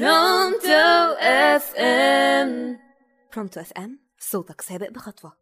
برونتو اف ام. برونتو اف ام صوتك سابق بخطوة.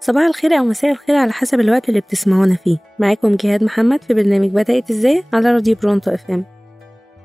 صباح الخير أو مساء الخير على حسب الوقت اللي بتسمعونا فيه. معاكم جهاد محمد في برنامج بدأت إزاي على راديو برونتو اف ام.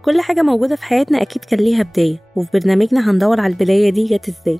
كل حاجة موجودة في حياتنا أكيد كان ليها بداية وفي برنامجنا هندور على البداية دي جت إزاي.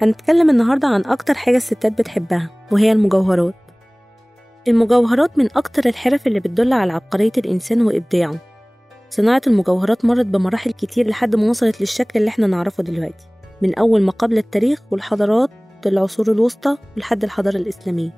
هنتكلم النهاردة عن أكتر حاجة الستات بتحبها وهي المجوهرات. المجوهرات من أكتر الحرف اللي بتدل على عبقرية الإنسان وإبداعه. صناعة المجوهرات مرت بمراحل كتير لحد ما وصلت للشكل اللي إحنا نعرفه دلوقتي من أول ما قبل التاريخ والحضارات العصور الوسطى لحد الحضارة الإسلامية.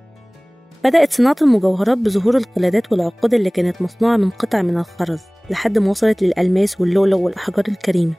بدأت صناعة المجوهرات بظهور القلادات والعقود اللي كانت مصنوعة من قطع من الخرز لحد ما وصلت للألماس واللؤلؤ والأحجار الكريمة.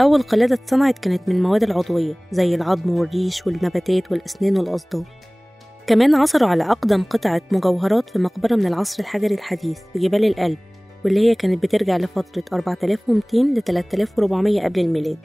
أول قلادة اتصنعت كانت من المواد العضوية زي العظم والريش والنباتات والأسنان والأصداف كمان عثروا على أقدم قطعة مجوهرات في مقبرة من العصر الحجري الحديث في جبال الألب واللي هي كانت بترجع لفترة 4200 ل 3400 قبل الميلاد.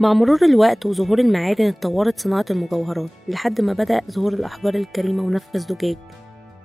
مع مرور الوقت وظهور المعادن اتطورت صناعة المجوهرات لحد ما بدأ ظهور الأحجار الكريمة ونفخ الزجاج.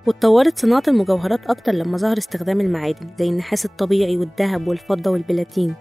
واتطورت صناعة المجوهرات أكتر لما ظهر استخدام المعادن زي النحاس الطبيعي والذهب والفضة والبلاتين.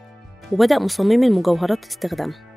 وبدأ مصممي المجوهرات استخدامها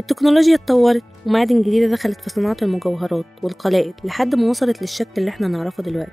التكنولوجيا اتطورت ومعادن جديدة دخلت في صناعة المجوهرات والقلائد لحد ما وصلت للشكل اللي إحنا نعرفه دلوقتي.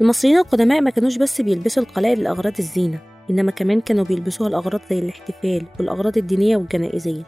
المصريين القدماء ما كانوش بس بيلبسوا القلائد لأغراض الزينة إنما كمان كانوا بيلبسوها لأغراض زي الاحتفال والأغراض الدينية والجنائزية.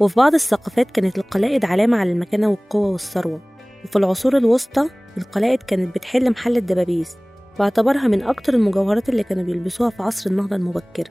وفي بعض الثقافات كانت القلائد علامة على المكانة والقوة والثروة. وفي العصور الوسطى القلائد كانت بتحل محل الدبابيس واعتبرها من أكتر المجوهرات اللي كانوا بيلبسوها في عصر النهضة المبكرة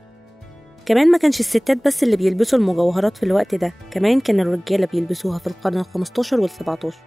كمان ما كانش الستات بس اللي بيلبسوا المجوهرات في الوقت ده كمان كان الرجالة بيلبسوها في القرن الخمستاشر والسبعتاشر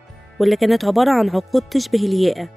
واللي كانت عبارة عن عقود تشبه الياقة.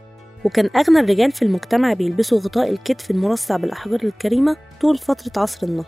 وكان أغنى الرجال في المجتمع بيلبسوا غطاء الكتف المرصع بالأحجار الكريمة طول فترة عصر النهضة.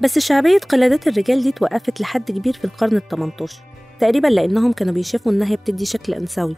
بس شعبية قلادات الرجال دي توقفت لحد كبير في القرن التمنتاشر تقريبا لأنهم كانوا بيشوفوا إنها بتدي شكل أنثوي.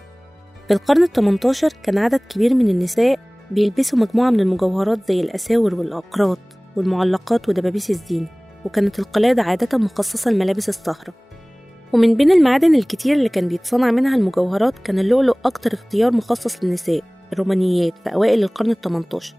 في القرن التمنتاشر كان عدد كبير من النساء بيلبسوا مجموعة من المجوهرات زي الأساور والأقراط. والمعلقات ودبابيس الزينة وكانت القلادة عادة مخصصة لملابس السهرة ومن بين المعادن الكتير اللي كان بيتصنع منها المجوهرات كان اللؤلؤ أكتر اختيار مخصص للنساء الرومانيات في أوائل القرن التمنتاشر.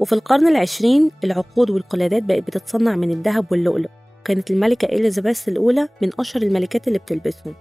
وفي القرن العشرين العقود والقلادات بقت بتتصنع من الذهب واللؤلؤ. كانت الملكة إليزابيث الأولى من أشهر الملكات اللي بتلبسهم.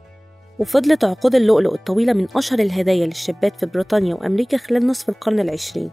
وفضلت عقود اللؤلؤ الطويلة من أشهر الهدايا للشابات في بريطانيا وأمريكا خلال نصف القرن العشرين.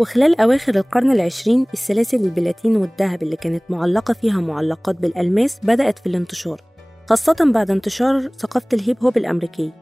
وخلال أواخر القرن العشرين السلاسل البلاتين والذهب اللي كانت معلقة فيها معلقات بالألماس بدأت في الانتشار خاصة بعد انتشار ثقافة الهيب هوب الأمريكي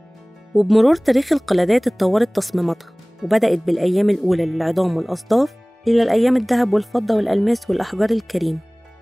وبمرور تاريخ القلادات اتطورت تصميماتها وبدأت بالأيام الأولى للعظام والأصداف إلى الأيام الذهب والفضة والألماس والأحجار الكريمة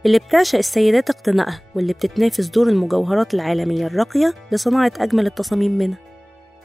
اللي بتعشق السيدات اقتنائها واللي بتتنافس دور المجوهرات العالمية الراقية لصناعة أجمل التصاميم منها.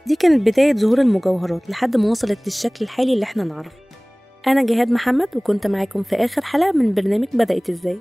دي كانت بداية ظهور المجوهرات لحد ما وصلت للشكل الحالي اللي إحنا نعرفه. أنا جهاد محمد وكنت معاكم في آخر حلقة من برنامج بدأت إزاي.